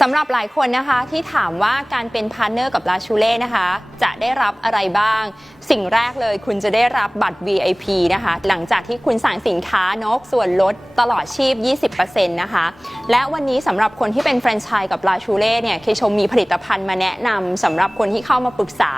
สำหรับหลายคนนะคะที่ถามว่าการเป็นพาร์เนอร์กับลาชูเล่นะคะ จะได้รับอะไรบ้าง สิ่งแรกเลยคุณจะได้รับบัตร VIP นะคะ หลังจากที่คุณสั่งสินค้านกส่วนลดตลอดชีพ 20%นะคะ และวันนี้สำหรับคนที่เป็นแฟรนไชส์กับลาชูเล่เนี่ยเคชมมีผลิตภัณฑ์มาแนะนำสำหรับคนที่เข้ามาปรึกษา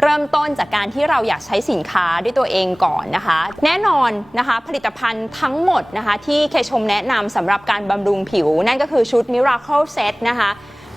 เริ่มต้นจากการที่เราอยากใช้สินค้าด้วยตัวเองก่อนนะคะ แน่นอนนะคะผลิตภัณฑ์ทั้งหมดนะคะ ที่เคชมแนะนำสำหรับการบำรุงผิว นั่นก็คือชุด Miracle Set นะคะ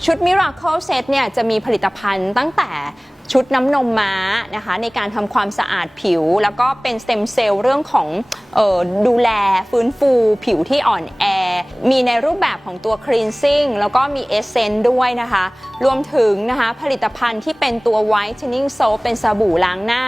ชุด Miracle Set เนี่ยจะมีผลิตภัณฑ์ตั้งแต่ชุดน้ำนมม้านะคะในการทำความสะอาดผิว แล้วก็เป็นสเต็มเซลล์เรื่องของออดูแลฟื้นฟูผิวที่อ่อนแอ มีในรูปแบบของตัว cleansing แล้วก็มี essence ด้วยนะคะ รวมถึงนะคะผลิตภัณฑ์ที่เป็นตัว whitening soap เป็นสบู่ล้างหน้า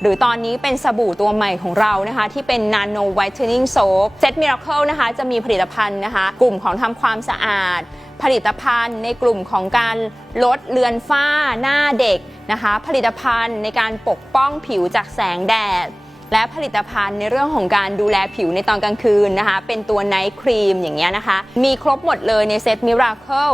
หรือตอนนี้เป็นสบู่ตัวใหม่ของเรานะคะ ที่เป็น nano whitening soap set miracle นะคะจะมีผลิตภัณฑ์นะคะ กลุ่มของทำความสะอาด ผลิตภัณฑ์ในกลุ่มของการลดเลือนฝ้าหน้าเด็กนะคะ ผลิตภัณฑ์ในการปกป้องผิวจากแสงแดด และผลิตภัณฑ์ในเรื่องของการดูแลผิวในตอนกลางคืนนะคะ เป็นตัวไนท์ครีมอย่างเงี้ยนะคะ มีครบหมดเลยในเซตมิราเคิล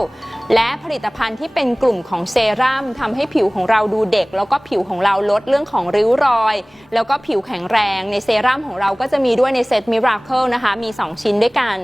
และผลิตภัณฑ์ที่เป็นกลุ่มของเซรั่มทำให้ผิวของเราดูเด็ก แล้วก็ผิวของเราลดเรื่องของริ้วรอย แล้วก็ผิวแข็งแรงในเซรั่มของเราก็จะมีด้วยในเซตมิราเคิลนะคะ มี 2 ชิ้นด้วยกัน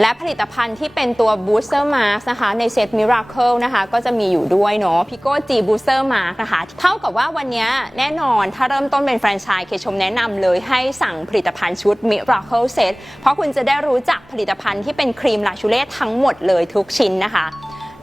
และผลิตภัณฑ์ที่เป็นตัว Booster Mask นะคะ ในเซต Miracle นะคะ ก็จะมีอยู่ด้วยเนาะ Pico G Booster Mask นะคะ เท่ากับว่าวันนี้แน่นอนถ้าเริ่มต้นเป็นแฟรนไชส์เคชมแนะนำเลยให้สั่งผลิตภัณฑ์ชุด Miracle Set เพราะคุณจะได้รู้จักผลิตภัณฑ์ที่เป็นครีมลาชูเล่ทั้งหมดเลยทุกชิ้นนะคะ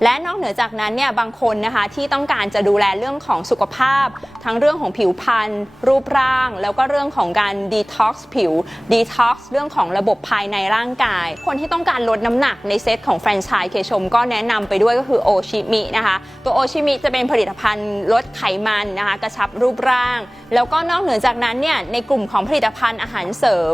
และนอกเหนือจากนั้นเนี่ยบางคนนะคะที่ต้องการจะดูแลเรื่องของสุขภาพ ทั้งเรื่องของผิวพรรณรูปร่าง แล้วก็เรื่องของการดีท็อกซ์ผิวดีท็อกซ์เรื่องของระบบภายในร่างกาย คนที่ต้องการลดน้ำหนักในเซตของแฟรนไชส์เคชมก็แนะนำไปด้วยก็คือโอชิมินะคะตัวโอชิมิจะเป็นผลิตภัณฑ์ลดไขมันนะคะกระชับรูปร่าง แล้วก็นอกเหนือจากนั้นเนี่ยในกลุ่มของผลิตภัณฑ์อาหารเสริม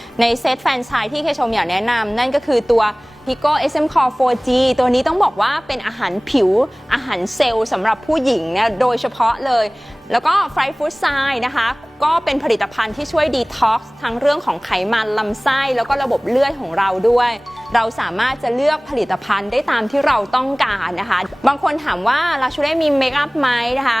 ในเซตแฟรนไชส์ที่เคชมอยากแนะนำนั่นก็คือตัว พิโก้ SM Core 4G ตัวนี้ต้องบอกว่าเป็นอาหารผิวอาหารเซลล์สำหรับผู้หญิงเนี่ยโดยเฉพาะเลย แล้วก็ไฟฟูดไซนะคะ ก็เป็นผลิตภัณฑ์ที่ช่วยดีท็อกซ์ทั้งเรื่องของไขมันลำไส้ แล้วก็ระบบเลือดของเราด้วยเราสามารถจะเลือกผลิตภัณฑ์ได้ตามที่เราต้องการนะคะ บางคนถามว่าลาชูเล่มีเมคอัพไหมนะคะ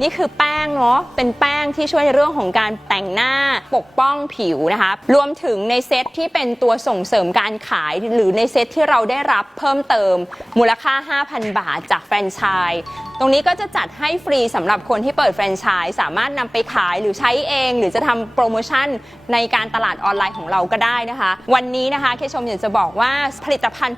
นี่คือแป้งเนาะเป็นแป้งที่ช่วยในเรื่องของการแต่งหน้าปกป้องผิวนะคะ รวมถึงในเซตที่เป็นตัวส่งเสริมการขาย หรือในเซตที่เราได้รับเพิ่มเติมมูลค่า 5,000 บาทจากแฟรนไชส์ตรงนี้ก็จะจัดให้ฟรีสำหรับคนที่เปิดแฟรนไชส์สามารถนำไปขายหรือใช้เอง หรือจะทำโปรโมชั่นในการตลาดออนไลน์ของเราก็ได้นะคะ วันนี้นะคะเคชมอยากจะบอกว่าผลิตภัณฑ์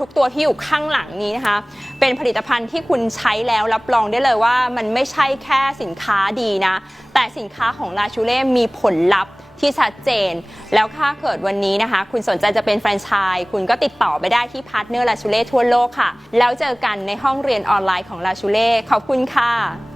ทุกตัวที่อยู่ข้างหลังนี้นะคะ เป็นผลิตภัณฑ์ที่คุณใช้แล้วรับรองได้เลยว่ามันไม่ใช่แค่สินค้าดีนะ แต่สินค้าของลาชูเล่มีผลลัพธ์ที่ชัดเจน แล้วถ้าเกิดวันนี้นะคะ คุณสนใจจะเป็นแฟรนไชส์คุณก็ติดต่อไปได้ที่พาร์ทเนอร์ลาชูเล่ทั่วโลกค่ะ แล้วเจอกันในห้องเรียนออนไลน์ของลาชูเล่ขอบคุณค่ะ